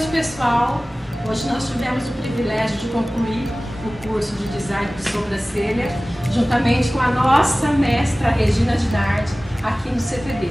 pessoal, hoje nós tivemos o privilégio de concluir o curso de design de sobrancelha, juntamente com a nossa mestra Regina Dinardi, aqui no CTD.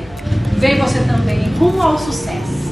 Vem você também rumo ao sucesso!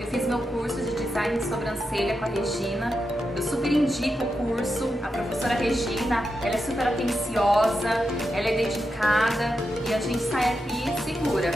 Eu fiz meu curso de design de sobrancelha com a Regina. Eu super indico o curso. A professora Regina, ela é super atenciosa, ela é dedicada e a gente sai aqui segura.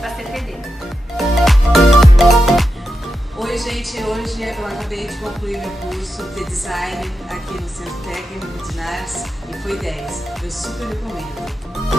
Para a CTD. Oi gente, hoje eu acabei de concluir meu curso de design aqui no Centro Técnico de Nares e foi 10. Eu super recomendo.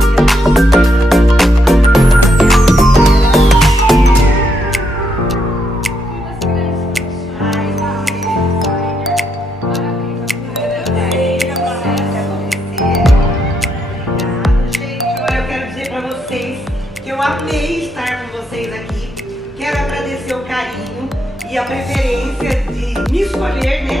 Eu amei estar com vocês aqui. Quero agradecer o carinho e a preferência de me escolher, né,